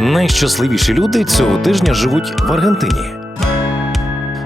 Найщасливіші люди цього тижня живуть в Аргентині.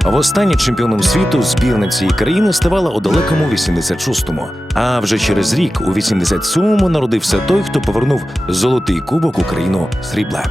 Востаннє чемпіоном світу збірна цієї країни ставала у далекому 86-му. А вже через рік, у 87-му, народився той, хто повернув золотий кубок Україну срібла.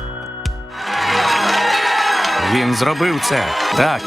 Він зробив це. Так.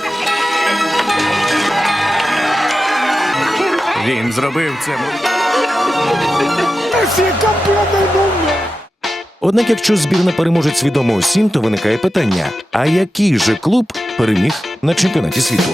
Він зробив це. Однак, якщо збірна переможе свідомо усім, то виникає питання: а який же клуб переміг на чемпіонаті світу?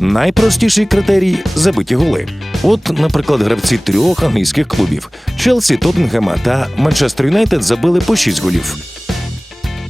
Найпростіший критерій забиті голи. От, наприклад, гравці трьох англійських клубів Челсі, Тоттенхема та Манчестер Юнайтед забили по 6 голів.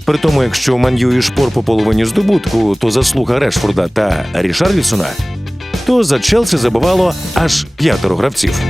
При тому, якщо Ман'ю і Шпор по половині здобутку, то заслуга Решфорда та Рішарлісона, то за Челсі забивало аж п'ятеро гравців.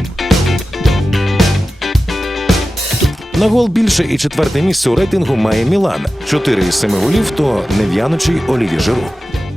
На гол більше і четверте місце у рейтингу має Мілан. Чотири із семи голів то нев'яночий Оліві Жиру.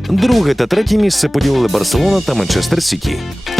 Друге та третє місце поділили Барселона та Манчестер Сіті.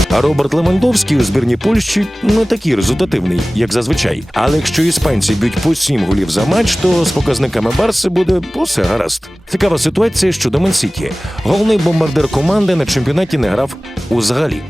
А Роберт Левандовський у збірні Польщі не такий результативний, як зазвичай. Але якщо іспанці б'ють по сім голів за матч, то з показниками Барси буде усе гаразд. Цікава ситуація щодо Менсіті. Головний бомбардир команди на чемпіонаті не грав узагалі.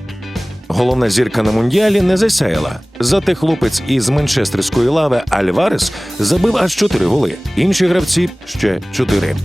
Головна зірка на мундіалі не засяяла. Зате хлопець із манчестерської лави Альварес забив аж чотири голи. Інші гравці ще чотири.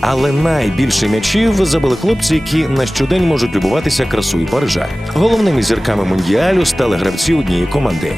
Але найбільше м'ячів забили хлопці, які на щодень можуть любуватися красою Парижа. Головними зірками мундіалю стали гравці однієї команди.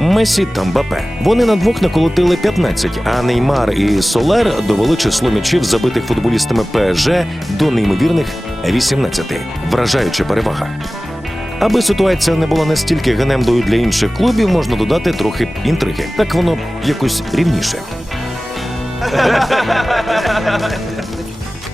Месі та Мбапе. Вони на двох наколотили 15, а Неймар і Солер довели число м'ячів, забитих футболістами ПСЖ до неймовірних 18. Вражаюча перевага. Аби ситуація не була настільки ганебною для інших клубів, можна додати трохи інтриги. Так воно якось рівніше.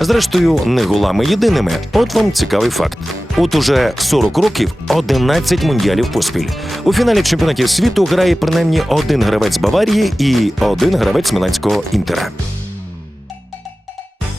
Зрештою, не голами єдиними. От вам цікавий факт. От уже 40 років 11 мундіалів поспіль. У фіналі чемпіонатів світу грає принаймні один гравець Баварії і один гравець Міланського інтера.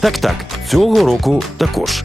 Так, так, цього року також.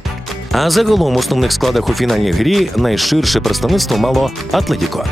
А загалом в основних складах у фінальній грі найширше представництво мало Атлетіко.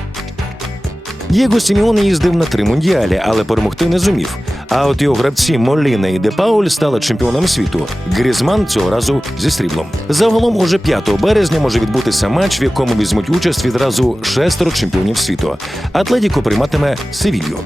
Дієго Сіміоне їздив на три мундіалі, але перемогти не зумів. А от його гравці Моліна і Де Пауль стали чемпіоном світу. Грізман цього разу зі сріблом. Загалом уже 5 березня може відбутися матч, в якому візьмуть участь відразу шестеро чемпіонів світу. Атлетіко прийматиме Севілью.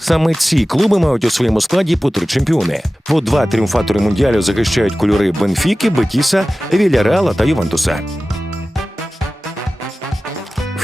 Саме ці клуби мають у своєму складі по три чемпіони. По два тріумфатори мундіалю захищають кольори Бенфіки, Бетіса, Вільяреала та Ювентуса.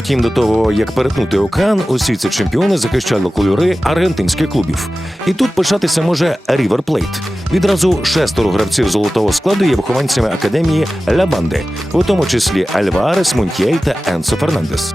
Втім, до того, як перетнути океан, усі ці чемпіони захищали кольори аргентинських клубів. І тут пишатися може River Plate. Відразу шестеро гравців золотого складу є вихованцями академії Ля Банди, у тому числі Альварес, Монтєй та Енсо Фернандес.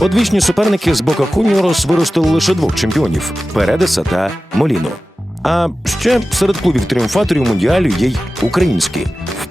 Одвічні суперники з Бока Хуніорос виростили лише двох чемпіонів Передеса та Моліну. А ще серед клубів тріумфаторів мундіалю є й український.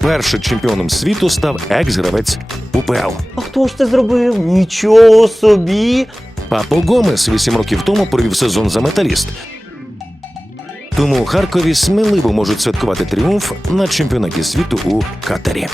Вперше чемпіоном світу став екс-гравець УПЛ. А хто ж це зробив? Нічого собі. Папо Гомес вісім років тому провів сезон за металіст. Тому у Харкові сміливо можуть святкувати тріумф на чемпіонаті світу у Катарі.